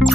พา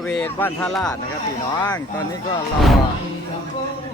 เวทบ้านท่าลาดนะครับพี่น้อง ตอนนี้ก็รอ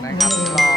นะครับรอ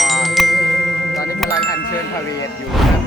ตอนนี้กำลังอัญเชิญพาเวทอยู่ครับ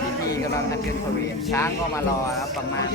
พิธีกำลังอัญเชิญพาเวทช้างก็มารอครับประมาณ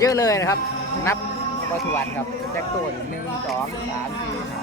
เยอะเลยนะครับ นับก็ทวนครับแจ็คตัวหนึ่งสองสามสี่ห้า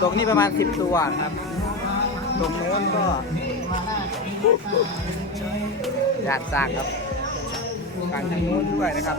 ตรงนี้ประมาณสิบตัวครับ ตรงโน้นก็ญาติสร้างครับฝั่งทางโน้นด้วยนะครับ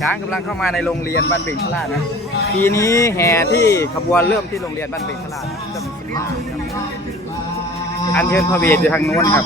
ช้างกำลังเข้ามาในโรงเรียนบ้านเบ่งพลาดนะปีนี้แห่ที่ขบวนเริ่มที่โรงเรียนบ้านเบ่งพลาดเริ่มสิบห้าครับอันเชิญพระเวทอยู่ทางโน้นครับ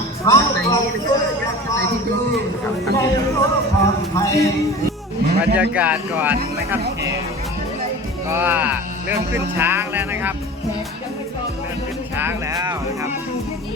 บรรยากาศก่อนนะครับแห่ ก็เริ่มขึ้นช้างแล้วนะครับ เริ่มขึ้นช้างแล้วนะครับ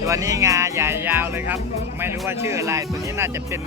ตัวนี้งาใหญ่ยาวเลยครับ ไม่รู้ว่าชื่ออะไรตัวนี้น่าจะเป็น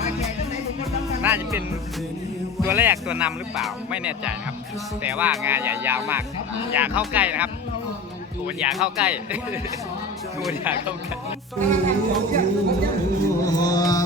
น่าจะเป็นตัวแรกตัวนำหรือเปล่าไม่แน่ใจครับ แต่ว่างาใหญ่ยาวมาก อย่าเข้าใกล้นะครับทูนอย่าเข้าใกล้ทูนอย่าเข้าใกล้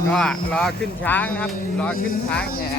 ก็รอขึ้นช้างนะครับ รอขึ้นช้างแห่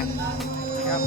ครับ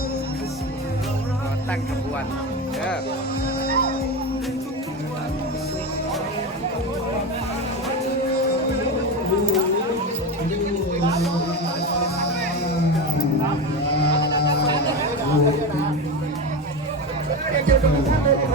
รอตั้งขบวน เด้อค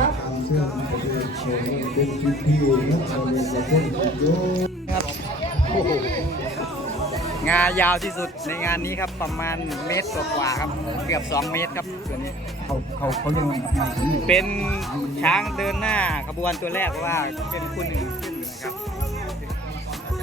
รับโอ้โห งายาวที่สุดในงานนี้ครับประมาณเมตรกว่าๆครับเกือบ 2 เมตรครับตัวนี้เขาเขาเขายังมาถึงเป็นช้างเดินหน้าขบวนตัวแรกเพราะว่าเป็นคู่หนึ่งขึ้นนะครับ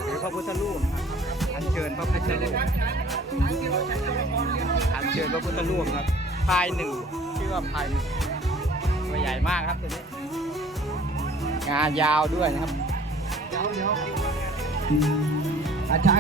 หรือพระพุทธรูปนะครับอัญเชิญพระพุทธรูปอัญเชิญพระพุทธรูปครับพายหนึ่งชื่อว่าพายหนึ่งตัวใหญ่มากครับตัวนี้งายาวด้วยนะครับอาจารย์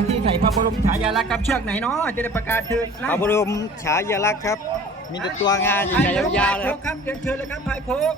ที่ใส่พระบรมฉายาลักษณ์กับเชือกไหนเนาะจะได้ประกาศเถิดพระบรมฉายาลักษณ์ครับ มีแต่ตัวงาใหญ่ๆยาวๆเลยครับครับเรียนเชิญเลยครับพายโคก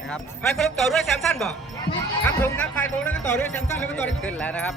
นะครับพายโคกต่อด้วยแซมสันบอกครับผมครับพายโคกแล้วก็ต่อด้วยแซมสันแล้วก็ต่อด้วยขึ้นแล้วนะครับ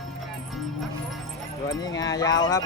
ตัวนี้งายาวครับ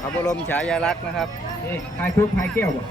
พระบรมฉายาลักษณ์นะครับนี่พายโคกพายแก้วบ่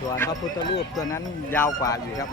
ส่วนพระพุทธรูปตัวนั้นยาวกว่าอยู่ครับ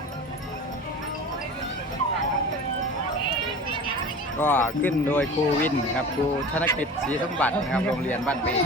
ก็ขึ้นโดยครูวินครับครูธนกิจศรีสมบัตินะครับโรงเรียนบ้านเบง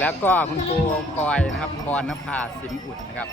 แล้วก็คุณครูกอยนะครับพรณภาสิมอุดนะครับ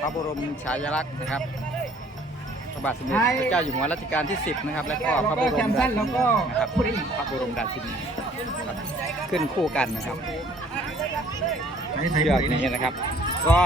พระบรมฉายาลักษณ์นะครับพระบาทสมเด็จพระเจ้าอยู่หัวรัชกาลที่ 10 นะครับ แล้วก็พระบรมมราสัชินีนะครับพระบรมราชินีครับขึ้นคู่กันนะครับไทยเชือกนี้นะครับ ก็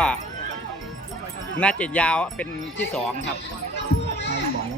น่าจะยาวเป็นที่สองครับ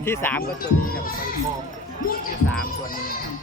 ที่สามก็ตัวนี้ครับ ที่สามตัวนี้นะครับ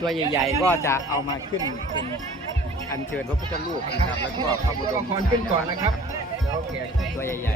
ตัวใหญ่ๆก็จะเอามาขึ้นเป็นอัญเชิญพระพุทธรูปนะครับ แล้วก็พระบรตัวมละครขึ้นก่อนนะครับเดี๋ยวแขกตัวใหญ่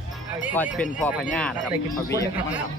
ๆก็เป็นพอพญานะครับพระเวียนะครับ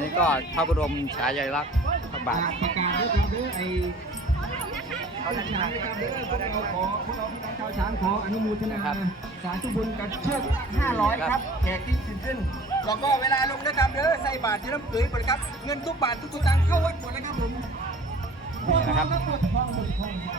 นี่ก็พระบรมฉายาลักษณ์พระบาทประกาศด้วยครับด้วยไอเอา ชาวยครับด้วยพวกเราขอองชาวช้างขออนุโมทนาสาธุบุญกับเชือก500 ครับแขกที่ขึ้นขึ้น แล้วก็เวลาลงนะครับเด้อใส่บาตรที่น้ำเกลือหมดครับ เงินทุกบาททุกสตางค์เข้าวัดหมดเลยครับผมนี่นะครับปวดวดท้องปวดท้องนะ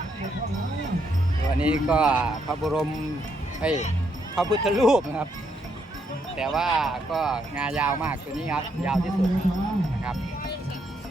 ตัวนี้ก็พระบรมเอ้ยพระพุทธรูปนะครับ แต่ว่าก็งายาวมากตัวนี้ครับ ยาวที่สุดนะครับ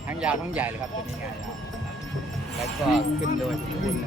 ทั้งยาวทั้งใหญ่เลยครับตัวนี้งายาว แล้วก็ขึ้นโดยคุณน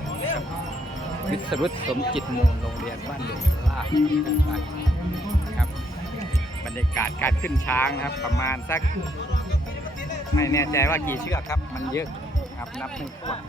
วิศรุตสมจิตมูลโรงเรียนบ้านเดือลาดครับ บรรยากาศการขึ้นช้างนะครับ ประมาณสัก ไม่แน่ใจว่ากี่เชือกครับ มันเยอะครับนับไม่ถ้วน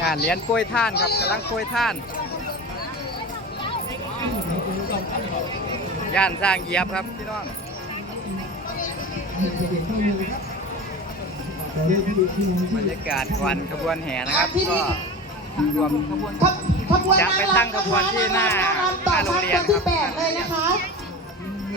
งานเลี้ยนกล้วยท่านครับกำลังกล้วยท่านย่านสร้างเยียบครับพี่น้อง บรรยากาศก่อนขบวนแห่นะครับก็รวมขบวนขบวนจะไปตั้งขบวนที่หน้าต่อหน้าโรงเรียนตัวครัที่บแปดเลยนะคะ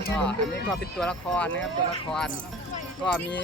ก็อันนี้ก็เป็นตัวละครนะครับตัวละครก็มี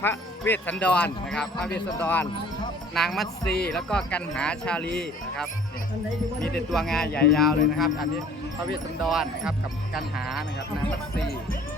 พระเวสสันดรนะครับ พระเวสสันดร นางมัตซีแล้วก็กันหาชาลีนะครับนี่มีแต่ตัวงาใหญ่ยาวเลยนะครับ อันนี้พระเวสสันดรนะครับกับกันหานะครับนางมัตซีนะครับ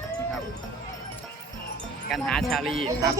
กันหาชาลีครับ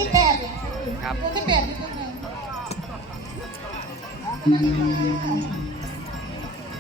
ครับ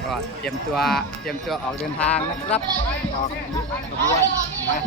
ก็เตรียมตัวเตรียมตัวออกเดินทางนะครับออกขบวนนะ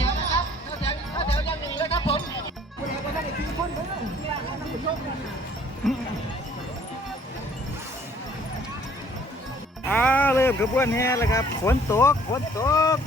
อ้าเริ่มขบวนแห่แล้วครับฝนตกฝนตก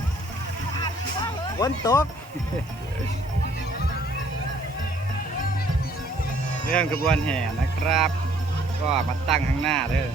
ฝนตก เริ่มขบวนแห่นะครับ ก็มาตั้งข้างหน้าเด้อ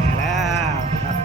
มาแล้วครับ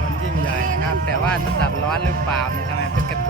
วนยิ่งใหญ่นะครับแต่ว่าจะสับร้อนหรือเปล่าเนี่ยทำไมเป็นกระ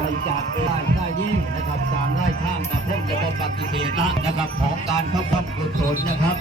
ใจจากไล่ได้ยิ่งนะครับการไล่ข้ามกับพวกจะต้องปฏิเสธละนะครับของการเข้าพับกุศลนะครับ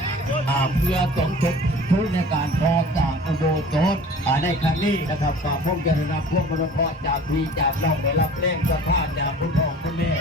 อ่าเพื่อสมทบทุนในการพอจากอุโบสถอ่าในครั้งนี้นะครับก็พวกจะได้รับพวกมรดกจากพี่จากน้องได้รับแรงสะพานจากคุณพ่อคุณแม่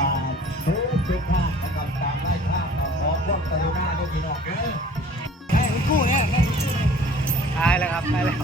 อ่าทุกทุกท่านนะครับการไล่ข้ามขอพวกกรุณาด้วยพี่น้องเด้อตายแล้วครับตายแล้ว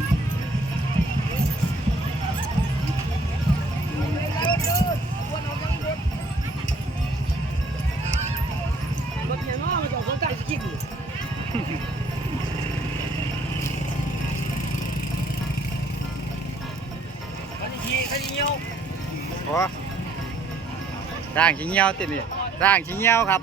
ร่างชิงเงี้ยวติดนี่ร่างชิงเงี้ยวครับ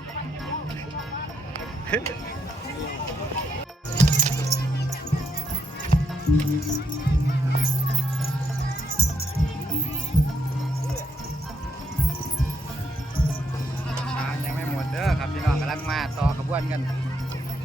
ยังไม่หมดเด้อครับพี่น้องกำลังมาต่อขบวนกัน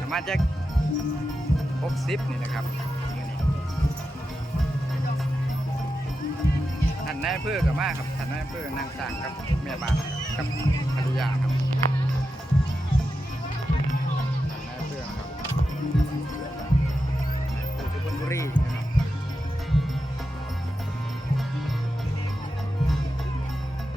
ประมาณจะ60นี่นะครับท่านนายเพื่อกับมาครับท่านนายเพื่อนางสร้างกับแม่บ้าน กับภรรยาครับ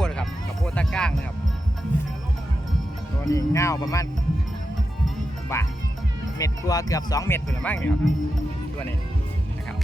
กระโพดครับกระโพดตะก้างนะครับ ตัวนี้เง่าประมาณบาทเม็ดตัวเกือบ 2 เม็ดถึงละมั้งเนี่ยครับตัวนี้นะครับ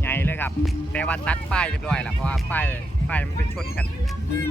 ใหญ่เลยครับ แต่ว่าตัดป้ายเรียบร้อยแล้วเพราะว่าป้ายป้ายมันเป็นชนกัน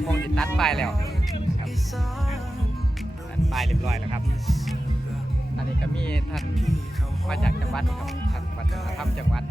คงจะตัดป้ายแล้วนะครับตัดป้ายเรียบร้อยแล้วครับ อันนี้ก็มีท่านมาจากจังหวัดครับท่านวัฒนธรรมจังหวัด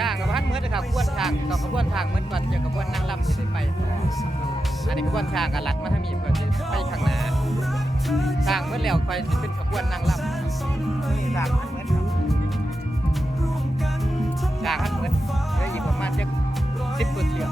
ข้างกับพันเมื่อนะครับขบวนข้างต่อขบวนข้างเมื่อวันจะขบวนนางลำที่ได้ไป อันนี้ขบวนข้างกับรัดมาทางนี้เพื่อที่ไปข้างหน้าข้างเมื่อแล้วไปที่เป็นขบวนนางลำข้างหันเมื่อครับข้างพันเมื่อเหลืออีกประมาณจะสิบกว่าเที่ยว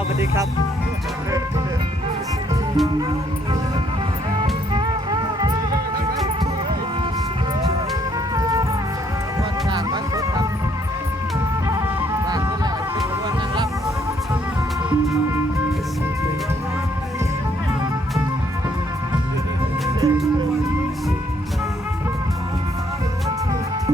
ครับสวัสดีครับ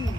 ห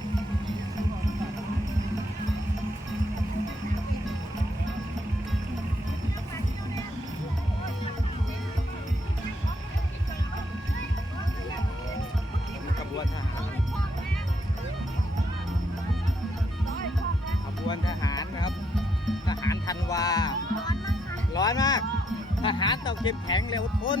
เข้มแข็งเร็วทน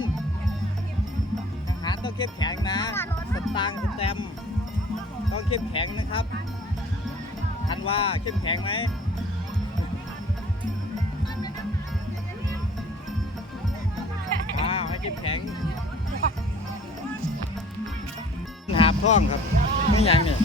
ทหารต้องเข้มแข็งนะสตางค์สแตมต้องเข้มแข็งนะครับธันว่าเข้มแข็งไหมอ้าวให้เข้มแข็งหาบท่องครับไม่ยังนี่ย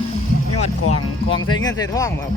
นี่วัดของของใส่เงินใส่ท่องครับ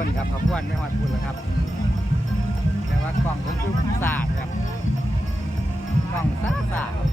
วนครับขบวนไม่หอดพูดแล้วครับ แต่ว่ากล่องผมคือสาดครับกล่องสาดสาดครับ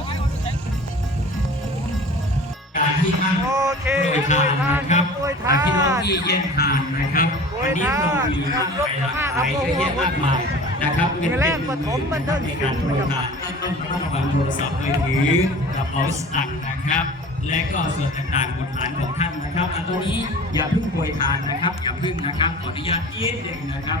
การที่ท่านโอเคโปรยทานนะครับโปรยทานและพี่น้องที่แย่งทานนะครับโปรวันยนี้ทานเรามีมากไปหลากหลายเยอะแยะมากมาย นะครับมีแรกปฐมบันเทิงในการโปรยทานท่านต้องระมัดระวังโทรศัพท์มือถือกระเป๋าสตางค์นะครับ และก็ส่วนต่างๆบนฐานของท่านนะครับอันตัวนี้อย่าเพิ่งโปรยทานนะครับ อย่าเพิ่งนะครับขออนุญาตนิดหนึ่งนะครับ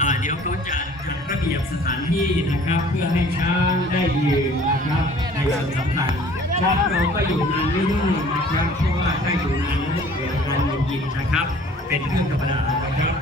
อ่าเดี๋ยวเขาจะจัดระเบียบสถานที่นะครับ เพื่อให้ช้างได้ยืนนะครับในส่วนสำคัญช้างเราก็อยู่นานไม่ได้นะครับเพราะว่าถ้าอยู่นานแล้วเกิดการหงุดหงิดนะครับ เป็นเรื่องธรรมดานะครับ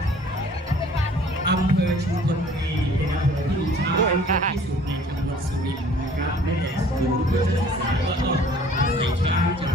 อำเภอชุมพลบุรีเป็นะครับที่มีช้างเยอะที่สุดในจังหวัดสุรินทร์นะครับแม่แต่ศูนย์เพื่อศึกษาก็ต้องอาศัยช้างจาก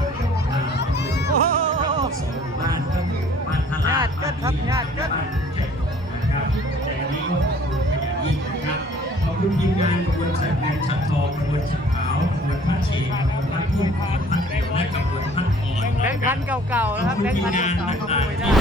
อ่าอำเภอชุมพลโอ้โหสองบ้านก็คือบ้านทลาญาติกันครับญาติกันบ้านแจ้งนะครับแต่อันนี้ก็ขอบคุณเป็นอย่างยิ่งนะครับขอบคุณทีมงานกระบวนสัตว์เงินสัตว์ทองกระบวนสัตว์ขาวกระบวนพัดเชงกระบวนพัดพุ่มกระบวนพัดเร็วและกระบวนพัดอ่อนแบงค์พันเก่าๆนะครับแบงค์พันเก่าๆขโมยได้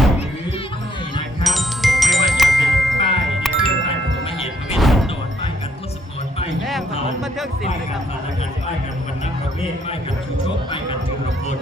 ายการชูชกป้ายการจุลพล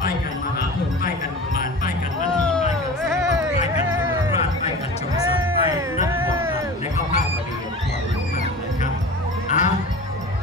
ป้ายการมหาพงป้ายการประมาณป้ายการวันทีป้ายการสมบัติป้ายการชมราชป้ายการชมสัตว์ป้ายนักบอลทันและก็ภาพบริเวณของท่านะครับอ้าว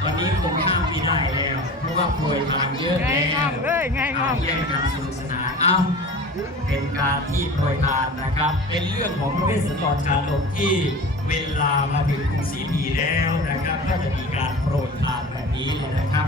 วันนี้คงห้ามไม่ได้แล้ว เพราะว่าโปรยทาเยอะแล้วงามเลยไงงาแย่งกันสนุกสนานเอ้าเป็นการที่โปรยทานนะครับ เป็นเรื่องของพระเวสสันดรชาดกที่เวลามาถึงกรุงศรีพีแล้วนะครับ ก็จะมีการโปรยทานแบบนี้เลยนะครับ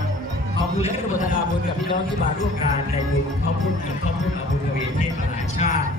ขอบคุณและอนุโมทนาบุญกับพี่น้องที่มาร่วมงานในบุญขอบคุณอีกขอบคุณอาบุญทวีเทศมหาชาติ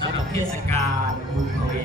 สำหรับเทศกาลบุญทวี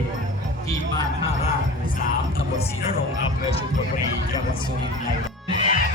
ที่บ้านท่าราชหมู่สามตำบลศรีนรงค์อำเภอชุมพลบุรีจังหวัดสุรินทร์ใน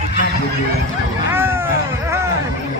ทุกท่านบุญเรือนทุกท่านนะครับ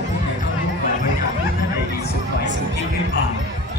ผู้ใดเข้าร่วมขอไว้กับผู้ท่านใดดีสุขไว้สุขยิ่งขึ้นไป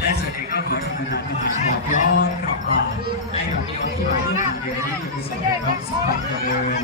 และส่วนใหญ่ก็ขอทำงานเป็นขอบย้อนกลับมาให้กับพี่น้องที่มาร่วมงานในวันนี้มีสุขภาพสุขภาพเจริญ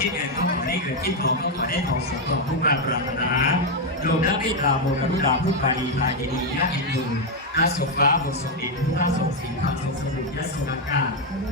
คิดเงินก็ขอได้เงินคิดทองก็ขอได้ทองสมทองผู้มาปรารถนารวมทั้งที่ตราโมกรุณาผู้ปารีลายดียะอ็นดูนาสงฟ้าบนสมดินผู้ท่าสงสีคำสงสมุทยะสงากา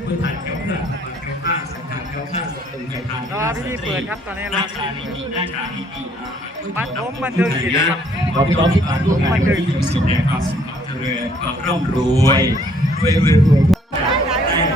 ผู้ผ่านเกี่ยวเพื่อผ่านเกี่ยวข้าสังขารเกี่ยวข้าสมุนไพรทานรอพิธีเปิดครับตอนนี้หน้าตาดีดีหน้าตาดีดีบัตรผมบันเทิงศิลป์ครับขอพี่น้องที่มาร่วมงานในวันนี้มีสุขแห่งความสุขความ เจริญความร่ำรวยรวยรวยรวยได้เจริญ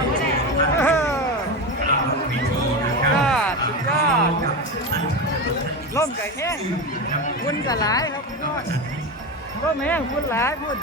ท่านเออกลางเวทีนะครับสุดยอดล่มไก่แห้งคุณจะหลายครับพี่น้องล่งคุณหลายคุณ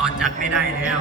ออนจัดไม่ได้แล้ว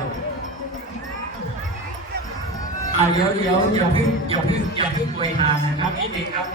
อ่าเดี๋ยวเดี๋ยวอย่าพิ่งอย่าพิ่งอย่าพิ่งป่วยทานนะครับนิดนึงครับ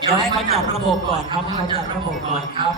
เดี๋ยวให้เขาจัดระบบก่อนครับเขาจัดระบบก่อนครับ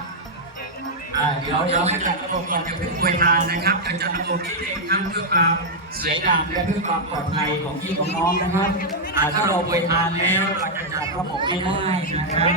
อ่าเดี๋ยวเดี๋ยวให้จัดระบบก่อนอย่าเพิ่งป่วยทานนะครับการจัดระบบนิดนึงครับเพื่อความสวยงามและเพื่อความปลอดภัยของพี่ของน้องนะครับอ่าถ้าเราปวยทานแล้วเราจะจัดระบบไม่ได้นะครับ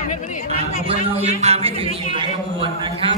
อ่าขบวนเรายังมาไม่ถึงอีกหลายขบวนนะครับ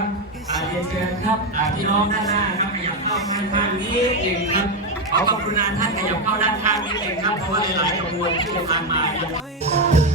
อ่าเรียนเชิญครับอ่าพี่น้องด้านหน้าครับขยับเข้าด้านข้างนิดนึงครับขอกรุณาท่านขยับเข้าด้านข้างนิดนึงครับเพราะว่าหลายๆขบวนที่จะทางมายังที่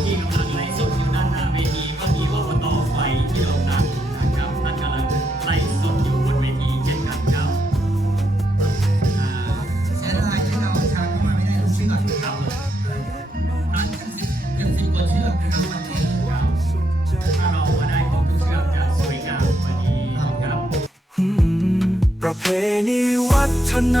วัฒน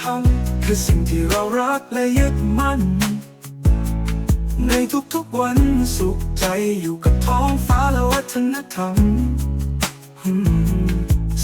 ธรรมคือสิ่งที่เรารักและยึดมั่น ในทุกๆวันสุขใจอยู่กับท้องฟ้าและวัฒนธรรม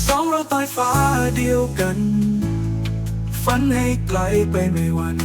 สองเราใต้ฟ้าเดียวกัน ฝันให้ไกลไปไม่วัน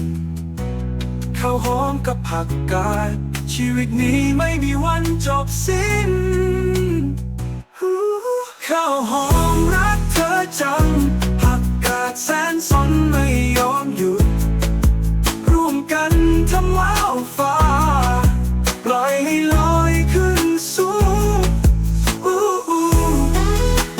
ข้าวหอมกับผักกาดชีวิตนี้ไม่มีวันจบสิ้น